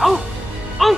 เอาเอา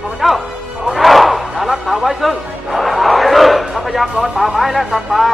ข้าพเจ้าข้าพเจ้าจะรักษาไว้ซึ่งทรัพยากรป่าไม้และสัตว์ป่า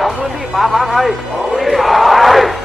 ของพื้นที่ป่าผาไทย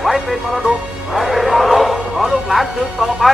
ไว้เป็นมรดกขอลูกหลานสืบต่อไป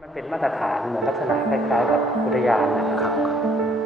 มันเป็นมาตรฐานเหมือนลักษณะคล้ายๆกับอุทยานนะครับ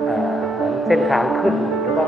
เอ่อเหมือนเส้นทางขึ้นหรือว่า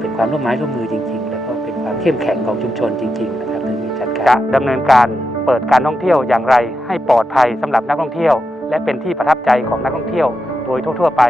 เป็นความร่วมไม้ร่วมมือจริงๆแล้ว ก็เป็นความเข้มแข็งของชุมชนจริง ๆ นะครับในการจัดการจะดำเนินการเปิดการท่องเที่ยวอย่างไร ให้ปลอดภัยสำหรับนักท่องเที่ยว และเป็นที่ประทับใจของนักท่องเที่ยวโดยทั่ว ๆ ไป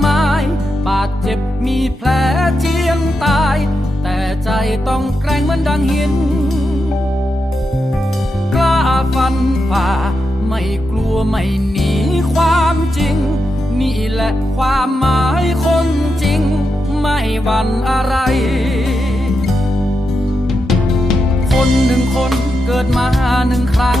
กิดมาหนึ่งครั้ง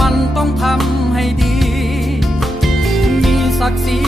มันต้องทำให้ดี มีศักดิ์ศรี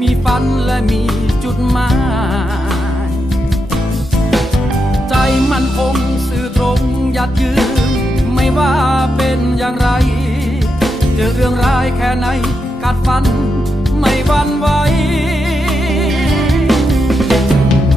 มีฝันและมีจุดหมาย ใจมันคงสื่อตรงยัดยืน ไม่ว่าเป็นอย่างไร เจอเรื่องร้ายแค่ไหน กัดฟันไม่หวันไหว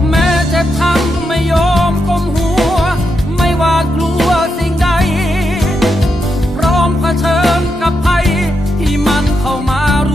แม้จ็บช้ำไม่ยอมก้มหัว ไม่หวา ชิญกับภัยที่มันเข้ามารุ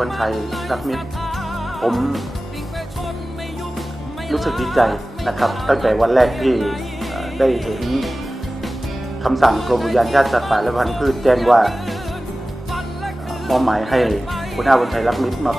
วันชัยรักมิตร ผมรู้สึกดีใจนะครับ ตั้งแต่วันแรกที่ได้เห็นคำสั่งกรมอุทยานชาติสัตว์ป่าและพันธุ์พืชแจ้งว่ามอบหมายให้หัวหน้าวันชัยรักมิตรมา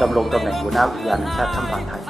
ดำรงตำแหน่งหัวหน้าอุทยานชาติถ้ำผาไทย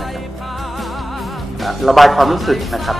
นะครับระบายความรู้สึกนะครับ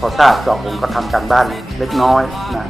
พอทราบก็ผมก็ทำการบ้านเล็กน้อยนะ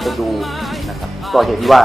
ไปดูนะครับ ก็เห็นว่า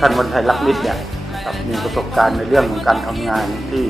ท่านวันชัยรักมิตรเนี่ยครับมีประสบการณ์ในเรื่องของการทำงานที่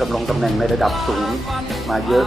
ดำรงตำแหน่งในระดับสูงมาเยอะ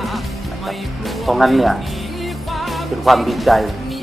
นะครับเพราะงั้นเนี่ยเป็นความดีใจ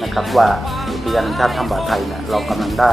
นะครับว่าอุทยานแห่งชาติถ้ำบาไทยเนี่ยเรากำลังได้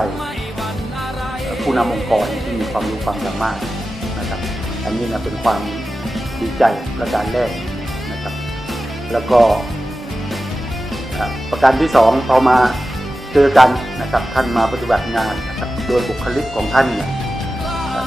ผู้นำองค์กรที่มีความรู้ความสามารถนะครับอันนี้นะเป็นความดีใจประการแรกนะครับ แล้วก็ประการที่สองพอมา เจอกันนะครับท่านมาปฏิบัติงานนะครับโดยบุคลิกของท่านเนี่ย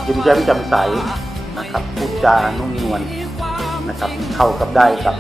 ยิ้มแย้มแจ่มใสนะครับพูดจานุ่มนวลนะครับเข้ากับได้กับ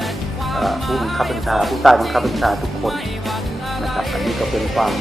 ผู้บังคับบัญชาผู้ใต้บังคับบัญชาทุกคนนะครับอันนี้ก็เป็นความ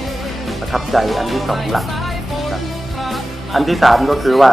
ประทับใจอันที่สองหลักนะครับอันที่สามก็คือว่า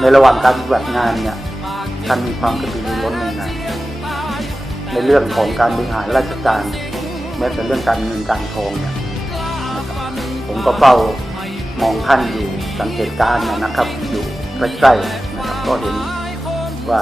ในระหว่างการปฏิบัติงานเนี่ยท่านมีความกระตือรือร้นในงานในเรื่องของการบริหารราชการ แม้แต่เรื่องการเงินการทองเนี่ย ผมก็เฝ้ามองท่านอยู่สังเกตการณ์นะครับ อยู่ใกล้ๆนะครับก็เห็นว่า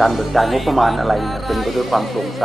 การเบิกจ่ายงบประมาณอะไรเนี่ยเป็นไปด้วยความโปร่งใส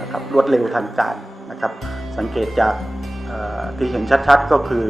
นะครับรวดเร็วทันการนะครับ สังเกตจากที่เห็นชัดๆก็คือ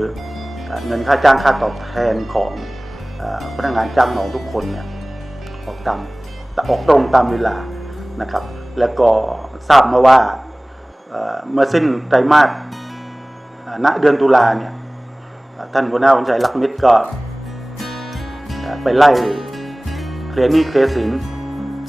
เงินค่าจ้างค่าตอบแทนของอพนักงานจ้างเหมาทุกคนเนี่ยออกตามออกตรงตามเวลานะครับ แล้วก็ทราบมาว่าเมื่อสิ้นไตรมาสณเดือนตุลาเนี่ย ท่านหัวหน้าวันชัยรักมิตรก็ ไปไล่เคลียร์หนี้เคลียร์สิน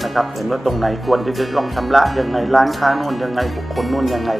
นะครับ เห็นว่าตรงไหนควรที่จะต้องชำระยังไงร้านค้าโน่นยังไงบุคคลโน่นยังไง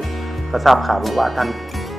ก็ทราบข่าวมาว่าท่าน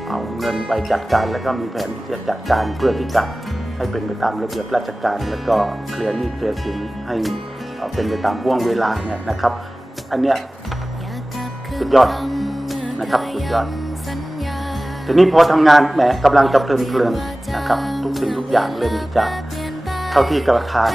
เอาเงินไปจัดการ แล้วก็มีแผนที่จะจัดการเพื่อที่จะให้เป็นไปตามระเบียบราชการ แล้วก็เคลียร์หนี้เคลียร์สินให้เอ่อเป็นไปตามห่วงเวลาเนี่ยนะครับ อันเนี้ยสุดยอดนะครับสุดยอด ทีนี้พอทำงานแหมกำลังจะเพลินเพลินนะครับ ทุกสิ่งทุกอย่างเริ่มที่จะเข้าที่กระทาน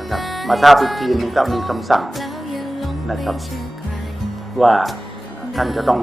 นะครับ มาทราบอีกทีนึงก็มีคำสั่งนะครับ ว่าท่านจะต้อง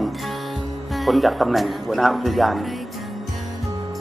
พ้นจากตำแหน่งหัวหน้าอุทยาน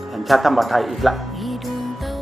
แห่งชาติธรรมไทยอีกละ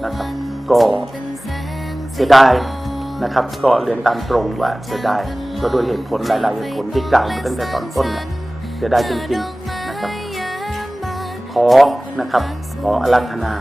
นะครับ ก็เสียดายนะครับ ก็เรียนตามตรงว่าเสียดายก็โดยเหตุผลหลาย ๆ เหตุผลที่กล่าวมาตั้งแต่ตอนต้นเนี่ยเสียดายจริง ๆ ขอนะครับ ขออารัธนา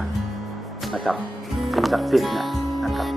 นะครับสิ่งศักดิ์สิทธิ์เนยนะครับ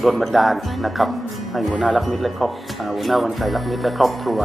โดนบันดาลนะครับ ให้หัวหน้ารักมิตรและครอบหัวหน้าวันชัยรักมิตรและครอบครัว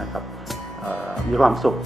นะครับมีความสุข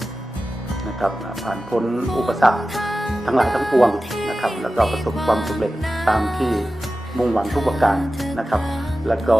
นะครับผ่านพ้นอุปสรรคทั้งหลายทั้งปวงนะครับ แล้วก็ประสบความสำเร็จตามที่มุ่งหวังทุกประการนะครับ แล้วก็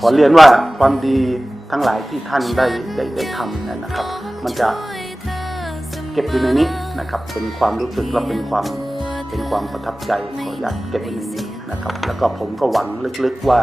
ขอเรียนว่าความดีทั้งหลายที่ท่านได้ได้ได้ทำเนยนะครับ มันจะ ก็บอยู่ในนี้นะครับ เป็นความรู้สึกและเป็นความเป็นความประทับใจขออยากเก็บไว้ในนี้นะครับ แล้วก็ผมก็หวังลึกๆว่า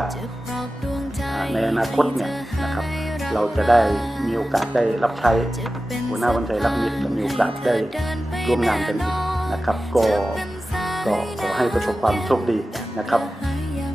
ในอนาคตเนี่ยนะครับเราจะได้มีโอกาสได้รับใช้หัวหน้าวันชัยรักมิตรและมีโอกาสได้ร่วมงานกันอีกนะครับ ก็ก็ขอให้ประสบความโชคดีนะครับ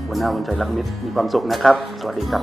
หัวหน้าวันชัยรักมิตรมีความสุขนะครับ สวัสดีครับ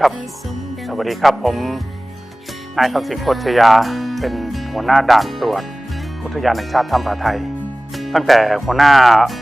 ครับ สวัสดีครับผม นายคำสิงห์โคชยาเป็นหัวหน้าด่านตรวจอุทยานแห่งชาติถ้ำผาไทย ตั้งแต่หัวหน้า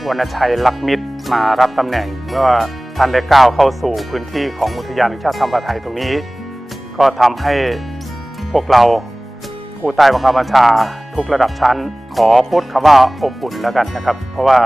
วรรณชัยลักมิตรมารับตำแหน่งเมื่อท่านได้ก้าวเข้าสู่พื้นที่ของอุทยานแห่งชาติถ้ำผาไทยตรงนี้ ก็ทำให้พวกเราผู้ใต้บังคับบัญชาทุกระดับชั้น ขอพูดคำว่าอบอุ่นแล้วกันนะครับ เพราะว่า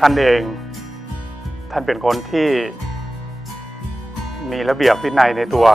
ท่านเองท่านเป็นคนที่มีระเบียบวินัยในตัว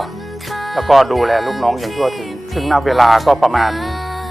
แล้วก็ดูแลลูกน้องอย่างทั่วถึง ซึ่งนับเวลาก็ประมาณ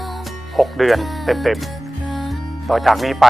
6 เดือนเต็มๆ ต่อจากนี้ไป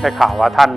ได้ข่าวว่าท่าน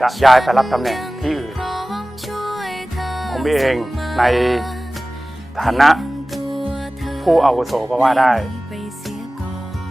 จะย้ายไปรับตำแหน่งที่อื่น ผมเองในฐานะผู้อาวุโสก็ว่าได้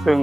ซึ่ง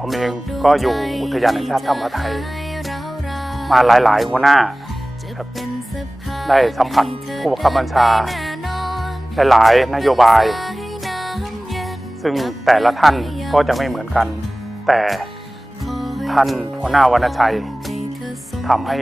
ผมเองก็อยู่อุทยานแห่งชาติถ้ำผาไทย มาหลายๆหัวหน้า ครับ ได้สัมผัสผู้บังคับบัญชาหลายๆนโยบาย ซึ่งแต่ละท่านก็จะไม่เหมือนกัน แต่ท่านหัวหน้าวรรณชัยทำให้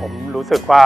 ผมรู้สึกว่า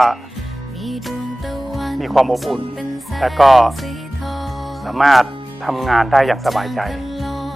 มีความอบอุ่น และก็สามารถทำงานได้อย่างสบายใจ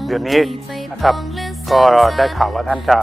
เดือนนี้นะครับ ก็ได้ข่าวว่าท่านจะ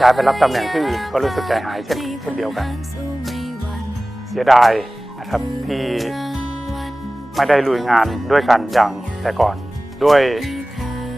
ย้ายไปรับตำแหน่งที่อื่นก็รู้สึกใจหายเช่นเช่นเดียวกัน เสียดายนะครับที่ไม่ได้ลุยงานด้วยกันอย่างแต่ก่อน ด้วย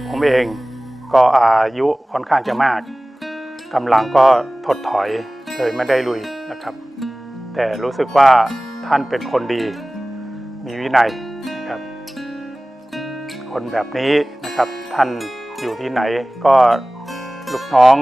ผมเองก็อายุค่อนข้างจะมากกำลังก็ถดถอยเลยไม่ได้ลุยนะครับ แต่รู้สึกว่าท่านเป็นคนดี มีวินัยนะครับ คนแบบนี้นะครับท่านอยู่ที่ไหนก็ลูกน้อง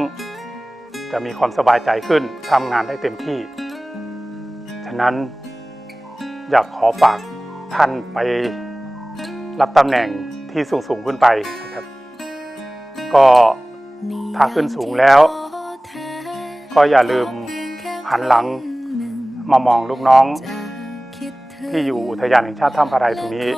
จะมีความสบายใจขึ้นทำงานได้เต็มที่ ฉะนั้นอยากขอฝากท่านไปรับตำแหน่งที่สูงสูงขึ้นไปนะครับ ก็ถ้าขึ้นสูงแล้ว ก็อย่าลืมหันหลังมามองลูกน้อง ที่อยู่อุทยานแห่งชาติถ้ำพระไทยตรงนี้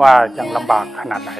ว่ายังลำบากขนาดไหน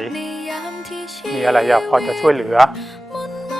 มีอะไรอยากพอจะช่วยเหลือ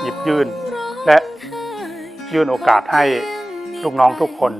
หยิบยื่นและ ยื่นโอกาสให้ลูกน้องทุกคน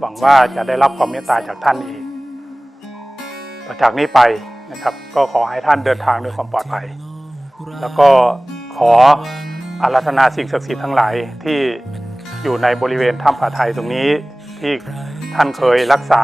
หวังว่าจะได้รับความเมตตาจากท่านอีกต่อจากนี้ไปนะครับ ก็ขอให้ท่านเดินทางด้วยความปลอดภัย แล้วก็ขออารัธนาสิ่งศักดิ์สิทธิ์ทั้งหลายที่อยู่ในบริเวณถ้ำผาไทยตรงนี้ที่ท่านเคยรักษา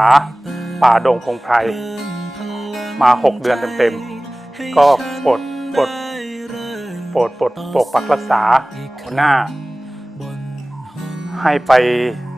ป่าดงพงไพรมา 6 เดือนเต็มๆ ก็โปรดโปรดโปรดโปรดปกปักรักษาหัวหน้า ให้ไป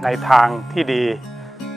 ในทางที่ดี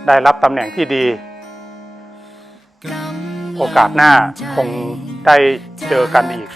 ได้รับตำแหน่งที่ดี โอกาสหน้าคงได้เจอกันอีก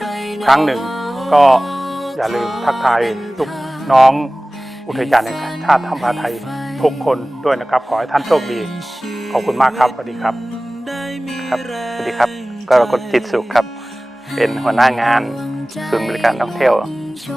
ครั้งหนึ่ง ก็อย่าลืมทักทายลูกน้องอุทยานแห่งชาติถ้ำผาไทยทุกคนด้วยนะครับ ขอให้ท่านโชคดี ขอบคุณมากครับสวัสดีครับครับสวัสดีครับก็รกฎจิตสุขครับ เป็นหัวหน้างานศูนย์บริการท่องเที่ยว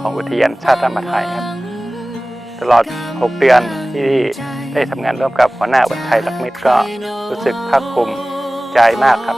ของอุทยานชาติธรรมไทยครับ ตลอด 6 เดือนที่ได้ทำงานร่วมกับหัวหน้าวันชัยลักมิตรก็รู้สึกภาคภูมิใจมากครับ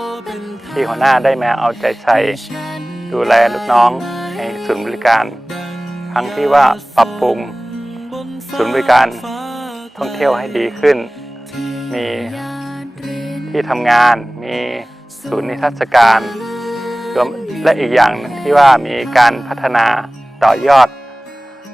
ที่หัวหน้าได้มาเอาใจใส่ดูแลลูกน้องในศูนย์บริการ ทั้งที่ว่าปรับปรุงศูนย์บริการท่องเที่ยวให้ดีขึ้น มีที่ทำงานมีศูนย์นิทรรศการรวมและอีกอย่างหนึ่งที่ว่ามีการพัฒนาต่อยอด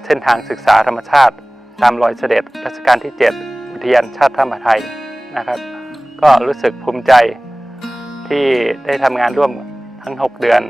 เส้นทางศึกษาธรรมชาติ ตามรอยเสด็จรัชกาลที่ 7 อุทยานชาติธรรมไทยนะครับ ก็รู้สึกภูมิใจที่ได้ทำงานร่วมทั้ง 6 เดือน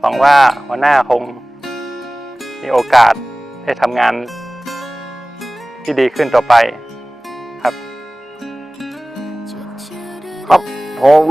หวังว่าหัวหน้าคงมีโอกาสได้ทำงานที่ดีขึ้นต่อไปครับ ครับผม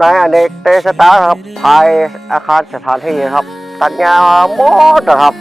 นายอเนกเตชะตาครับภายอาคารสถานที่ครับ ตัดงาหมดนะครับ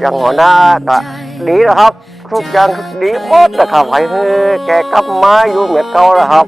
อย่างหัวหน้าก็ดีนะครับ ทุกอย่างดีหมดนะครับให้แกกลับมาอยู่เหมือนเก่านะครับ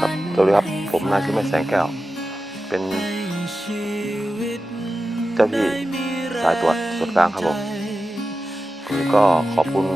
ครับสวัสดีครับ ผมนายชิเมธแสงแก้ว เป็นเจ้าที่สายตรวจส่วนกลางครับผมผมก็ขอบคุณ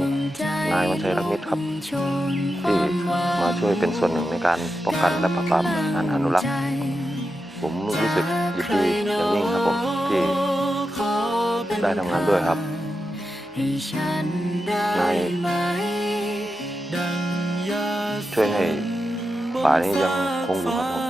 นายวันชัยรักมิตรครับ ที่มาช่วยเป็นส่วนหนึ่งในการป้องกันและปราบปรามงานอนุรักษ์ ผมรู้สึกยินดีอย่างยิ่งครับผมที่ ได้ทำงานด้วยครับนายช่วยให้ป่านี้ยังคงอยู่ครับผม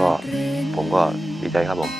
ก็ผมก็ดีใจครับผม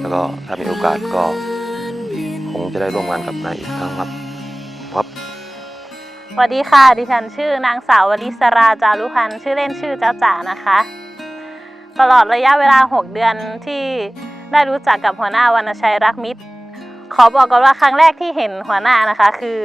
แล้วก็ถ้ามีโอกาสก็คงจะได้ร่วมงานกับนายอีกครั้งครับครับสวัสดีค่ะ ดิฉันชื่อนางสาววลิศราจารุพันธ์ชื่อเล่นชื่อเจ้าจ๋านะคะ ตลอดระยะเวลา 6 เดือนที่ ได้รู้จักกับหัวหน้าวรรณชัยรักมิตร ขอบอกก่อนว่าครั้งแรกที่เห็นหัวหน้านะคะ คือ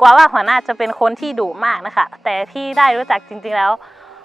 กว่าว่าหัวหน้าจะเป็นคนที่ดุมากนะคะ แต่ที่ได้รู้จักจริงๆแล้ว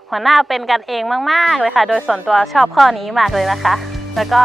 หัวหน้าเป็นกันเองมากๆเลยค่ะ โดยส่วนตัวชอบข้อนี้มากเลยนะคะ แล้วก็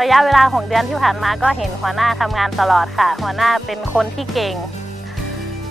ระยะเวลา6เดือนที่ผ่านมาก็เห็นหัวหน้าทำงานตลอดค่ะ หัวหน้าเป็นคนที่เก่ง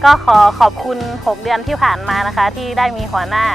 ก็ขอขอบคุณ 6 เดือนที่ผ่านมานะคะ ที่ได้มีหัวหน้า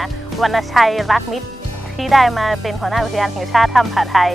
วรรณชัยรักมิตรที่ได้มาเป็นหัวหน้าอุทยานแห่งชาติถ้ำผาไทย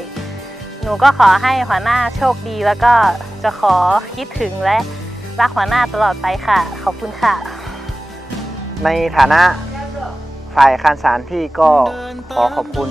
หนูก็ขอให้หัวหน้าโชคดี แล้วก็จะขอคิดถึงและรักหัวหน้าตลอดไปค่ะ ขอบคุณค่ะ ในฐานะฝ่ายอาคารสารที่ก็ขอขอบคุณ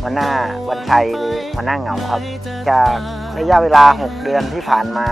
หัวหน้าวันชัยหรือหัวหน้าเหงาครับ จากระยะเวลา 6 เดือนที่ผ่านมา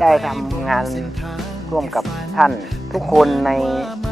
ได้ทำงานร่วมกับท่านทุกคนใน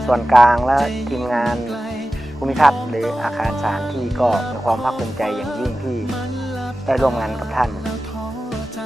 ส่วนกลางและทีมงานภูมิทัศน์หรืออาคารสารที่ก็มีความภาคภูมิใจอย่างยิ่งที่ ได้ร่วมงานกับท่าน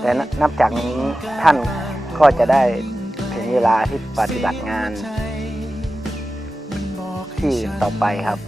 แต่นับจากนี้ท่านก็จะได้ถึงเวลาที่ปฏิบัติงาน ที่ต่อไปครับ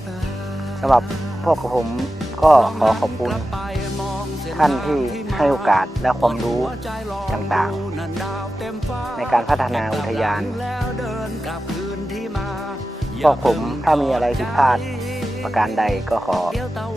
สำหรับพวกผมก็ขอขอบคุณท่านที่ให้โอกาสและความรู้ต่างๆ ในการพัฒนาอุทยานพวกผมถ้ามีอะไรผิดพลาด ประการใดก็ขอ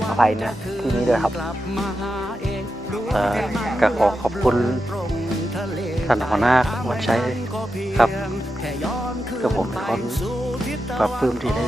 อภัยนะที่นี้ด้วยครับเอ่อก็ขอขอบคุณท่านหัวหน้าวันชัยครับก็ผมเป็นคนปรับปลื้มที่ได้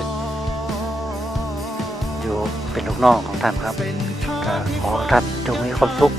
อยู่เป็นลูกน้องของท่านครับก็ขอให้ท่านจงมีความสุข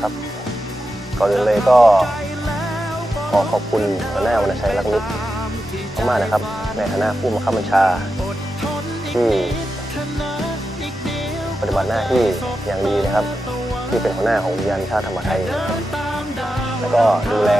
ครับก่อนอื่นเลยก็ขอขอบคุณหัวหน้าวรรณชัยรักมิตรมากๆนะครับ ในฐานะผู้บังคับบัญชา ที่ปฏิบัติหน้าที่อย่างดีนะครับ ที่เป็นหัวหน้าของอุทยานชาติธรรมไทย แล้วก็ดูแล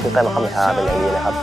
ผู้ใต้บังคับบัญชาเป็นอย่างดีนะครับ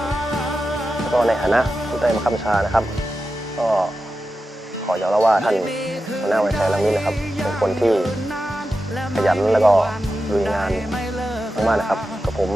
แล้วก็ในฐานะผู้ใต้บังคับบัญชานะครับ ก็ขอยอมรับว่าท่านหัวหน้าวันชัยละมิตรนะครับเป็นคนที่ขยันแล้วก็ลุยงานมากๆนะครับกับผม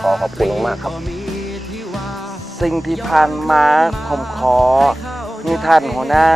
ขอขอบคุณมากๆครับ สิ่งที่ผ่านมาผมขอให้ท่านหัวหน้า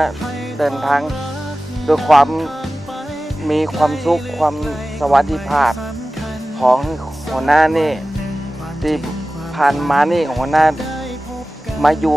เดินทางด้วยความมีความสุขความสวัสดิภาพของหัวหน้านี่ที่ผ่านมานี่หัวหน้ามาอยู่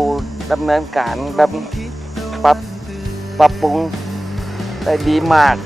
ดำเนินการดำปรับปรับปรุงได้ดีมาก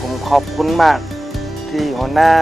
ผมขอบคุณมากที่หัวหน้า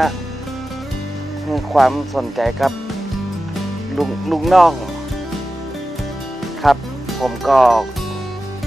ให้ความสนใจกับ ลุงลุงน้องครับ ผมก็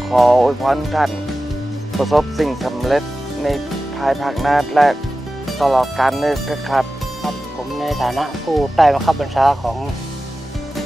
ขออวยพรท่าน ประสบสิ่งสำเร็จในภายภาคหน้าและตลอดการเลยนะครับครับผมในฐานะผู้ใต้บังคับบัญชาของ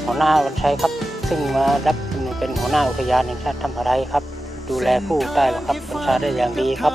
หัวหน้าวันชัยครับ ซึ่งมารับตำแหน่งเป็นหัวหน้าอุทยานแห่งชาติธรรมไรครับ ดูแลผู้ใต้บังคับบัญชาได้อย่างดีครับ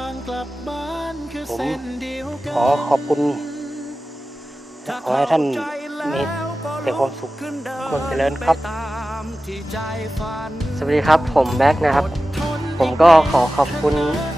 ผมขอขอบคุณขอให้ท่านมี แต่ความสุขความเจริญครับ สวัสดีครับ ผมแบ็คนะครับ ผมก็ขอขอบคุณ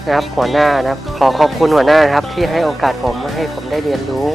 นะครับหัวหน้านะครับ ขอขอบคุณหัวหน้านะครับ ที่ให้โอกาสผมให้ผมได้เรียนรู้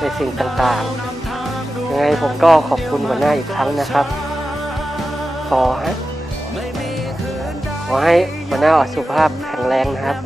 ในสิ่งต่างๆยังไงผมก็ขอบคุณหัวหน้าอีกครั้งนะครับ ขอให้ขอให้หัวหน้าสุขภาพแข็งแรงนะครับ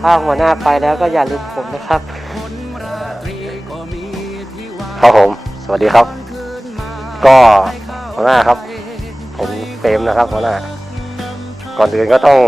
ถ้าหัวหน้าไปแล้วก็อย่าลืมผมนะครับ ครับผม สวัสดีครับ ก็หัวหน้าครับ ผมเฟมนะครับหัวหน้า ก่อนอื่นก็ต้อง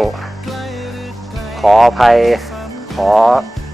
ขออภัยขอ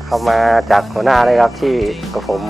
เข้ามาจากหัวหน้าเลยครับที่กับผม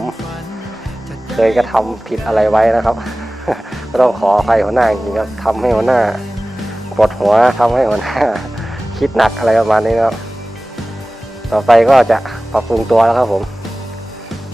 เคยกระทำผิดอะไรไว้นะครับ ก็ต้องขออภัยหัวหน้าจริงครับทำให้หัวหน้าปวดหัวทำให้หัวหน้า คิดหนักอะไรประมาณนี้นะครับ ต่อไปก็จะปรับปรุงตัวแล้วครับผม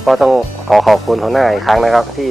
ก็ต้องขอขอบคุณหัวหน้าอีกครั้งนะครับ ที่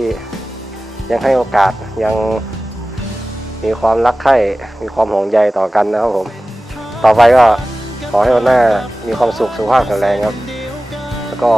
ยังให้โอกาสยังมีความรักใคร่มีความห่วงใยต่อกันนะครับผม ต่อไปก็ขอให้หัวหน้ามีความสุขสุขภาพแข็งแรงครับ แล้วก็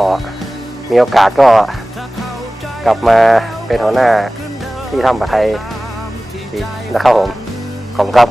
มีโอกาสก็กลับมาเป็นหัวหน้าที่ทำปะไทยอีกนะครับผมขอบคุณครับ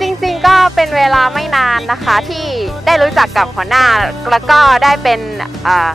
จริงๆก็เป็นเวลาไม่นานนะคะที่ได้รู้จักกับหัวหน้าแล้วก็ได้เป็นอ่า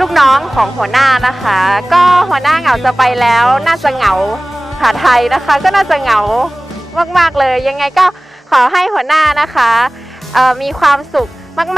ลูกน้องของหัวหน้านะคะ ก็หัวหน้าเหงาจะไปแล้ว น่าจะเหงาหาไทยนะคะ ก็น่าจะเหงามากๆเลย ยังไงก็ขอให้หัวหน้านะคะมีความสุข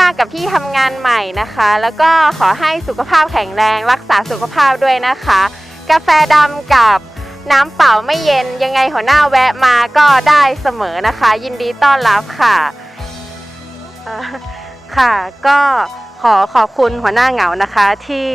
มาก ๆ กับที่ทำงานใหม่นะคะ แล้วก็ขอให้สุขภาพแข็งแรงรักษาสุขภาพด้วยนะคะ กาแฟดำกับน้ำเปล่าไม่เย็นยังไงหัวหน้าแวะมาก็ได้เสมอนะคะ ยินดีต้อนรับค่ะ ค่ะก็ อขอบคุณหัวหน้าเหงานะคะที่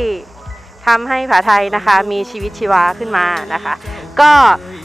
ทำให้ผาไทยนะคะมีชีวิตชีวาขึ้นมานะคะ ก็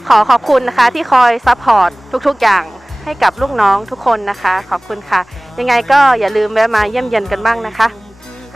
ขอขอบคุณนะคะที่คอยซัพพอร์ตทุกๆอย่างให้กับลูกน้องทุกคนนะคะ ขอบคุณค่ะ ยังไงก็อย่าลืมแวะมาเยี่ยมเยียนกันบ้างนะคะ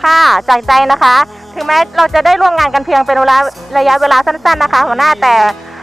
ค่ะจากใจนะคะ ถึงแม้เราจะได้ร่วมงานกันเพียงเป็นเวลาระยะเวลาสั้นๆนะคะหัวหน้าแต่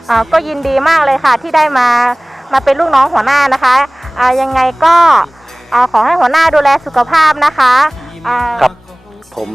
เอ่อก็ยินดีมากเลยค่ะ ที่ได้มามาเป็นลูกน้องหัวหน้านะคะอ่ายังไงก็เอ่อขอให้หัวหน้าดูแลสุขภาพนะคะ ครับ ผม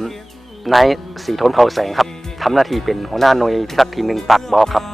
นายสีทนเผาแสงครับทำหน้าที่เป็นหัวหน้าหน่วยพิทักษ์ทีมหนึ่งปากบอครับ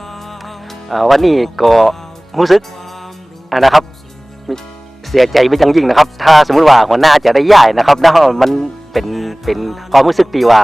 วันนี้ก็รู้สึกนะครับเสียใจไปจังยิ่งนะครับ ถ้าสมมุติว่าหัวหน้าจะได้ย้ายนะครับนะมันเป็นเป็นความรู้สึกตีว่า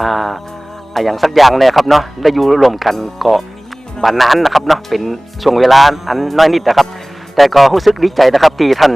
อ่าอย่างสักอย่างเลยครับเนาะได้อยู่รวมกันก็บานนานนะครับเนาะเป็นช่วงเวลาอันน้อยนิดนะครับ แต่ก็รู้สึกดีใจนะครับที่ท่าน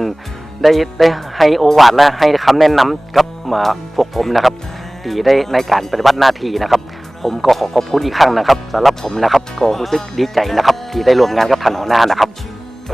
ได้ได้ให้โอวาทและให้คำแนะนำกับมาพวกผมนะครับที่ได้ในการปฏิบัติหน้าที่นะครับ ผมก็ขอขอบคุณอีกครั้งนะครับสำหรับผมนะครับก็รู้สึกดีใจนะครับ ที่ได้ร่วมงานกับท่านหัวหน้านะครับ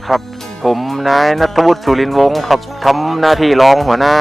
ครับผมนายนัทวุฒิสุรินวงศ์ครับทำหน้าที่รองหัวหน้า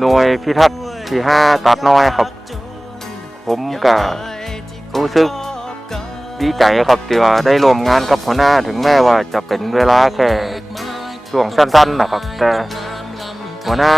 หน่วยพิทักษ์ที่ห้าตัดน้อยครับ ผมก็รู้สึกดีใจครับที่ว่าได้ร่วมงานกับหัวหน้าถึงแม้ว่าจะเป็นเวลาแค่ ช่วงสั้นๆนะครับ แต่หัวหน้า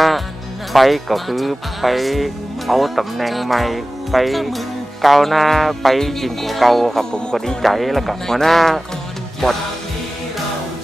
ไปก็คือไปเอาตำแหน่งใหม่ไปก้าวหน้าไปยิ่งกว่าเก่าครับ ผมก็ดีใจแล้วก็หัวหน้าบด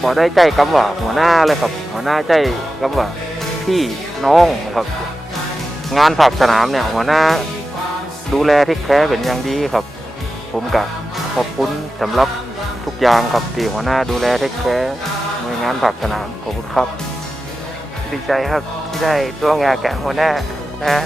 บอได้ใจกำว่าหัวหน้าเลยครับ หัวหน้าใจกำว่าพี่น้องครับ งานฝากสนามเนี่ยหัวหน้าดูแลที่แคร์เป็นอย่างดีครับ ผมก็ขอบคุณสำหรับทุกอย่างครับที่หัวหน้าดูแลเทคแคร์ งานงานภาคสนามขอบคุณครับ ดีใจครับที่ได้ร่วมงานกับหัวหน้านะฮะ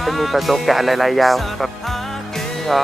ได้มีประสบการณ์หลายๆ ยางครับก็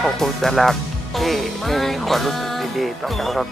ขอบคุณสลักที่มีความรู้สึกดีๆต่อกันครับ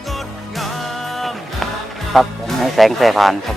ครับผมให้แสงสายพานครับ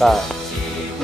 ก็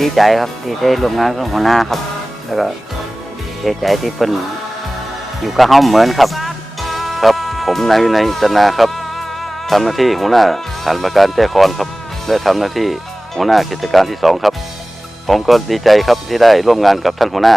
ดีใจครับที่ได้ร่วมงานกับหัวหน้าครับ แล้วก็เสียใจที่เพิ่นอยู่กับเฮาเหมือนครับ ผมนายวินัยจนาครับทำหน้าที่หัวหน้าฐานประการแจ้คอนครับและทำหน้าที่หัวหน้ากิจการที่สองครับ ผมก็ดีใจครับที่ได้ร่วมงานกับท่านหัวหน้า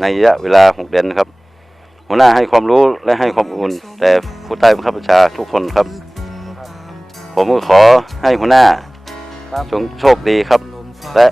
ในระยะเวลาหกเดือนครับ หัวหน้าให้ความรู้และให้ความอุ่น แต่ผู้ใต้บังคับบัญชาทุกคนครับ ผมก็ขอให้หัวหน้าจงโชคดีครับ และ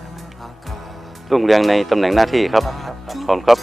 รุ่งเรืองในตำแหน่งหน้าที่ครับขอบคุณครับ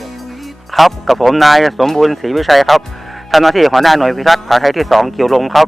ครับกับผมนายสมบูรณ์ศรีวิชัยครับ ทำหน้าที่หัวหน้าหน่วยพิทักษ์ป่าไทยที่ 2 เกี่ยวลมครับ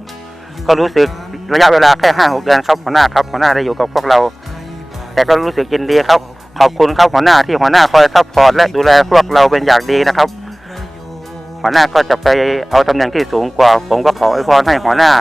ก็รู้สึกระยะเวลาแค่ห้าหกเดือนครับหัวหน้าครับหัวหน้าได้อยู่กับพวกเรา แต่ก็รู้สึกยินดีครับ ขอบคุณครับหัวหน้าที่หัวหน้าคอยซัพพอร์ตและดูแลพวกเราเป็นอย่างดีนะครับ หัวหน้าก็จะไปเอาตำแหน่งที่สูงกว่า ผมก็ขออวยพรให้หัวหน้า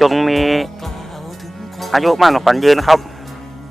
จงมีอายุมั่นขวัญยืนครับ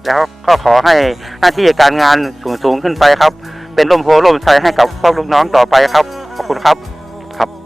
แล้วก็ขอให้หน้าที่การงานสูงสูงขึ้นไปครับ เป็นร่มโพร่มไทรให้กับพวกลูกน้องต่อไปครับ ขอบคุณครับ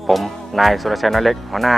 ผมนายสุรชัยนเล็ก หัวหน้า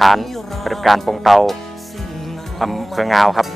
ฐานปฏิบัติการปงเตาอำเภองาวครับ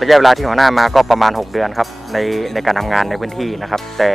ระยะเวลาที่หัวหน้ามาก็ประมาณ 6 เดือนครับในในการทำงานในพื้นที่นะครับ แต่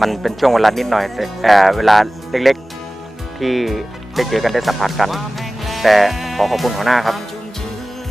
มันเป็นช่วงเวลานิดหน่อยแต่เวลาเล็กๆที่ได้เจอกันได้สัมผัสกัน แต่ขอขอบคุณหัวหน้าครับ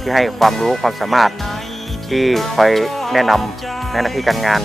ที่ให้ความรู้ความสามารถที่คอยแนะนำในหน้าที่การงาน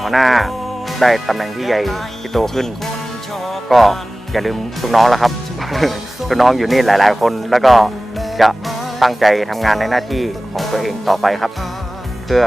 หัวหน้า ได้ตำแหน่งที่ใหญ่ที่โตขึ้น ก็อย่าลืมลูกน้องแล้วครับลูกน้องอยู่นี่หลาย ๆ คนแล้วก็จะตั้งใจทำงานในหน้าที่ของตัวเองต่อไปครับ เพื่อ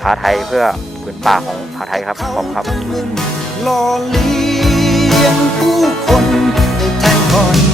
ผาไทยเพื่อผืนป่าของผาไทยครับขอบคุณครับ หล่อเลี้ยงผู้คนให้แทงก่อน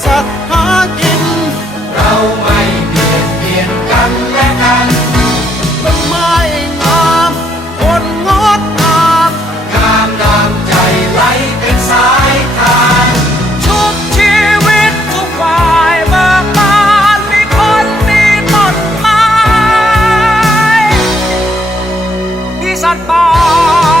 heart.